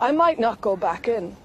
I might not go back in.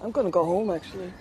I'm gonna go home, actually.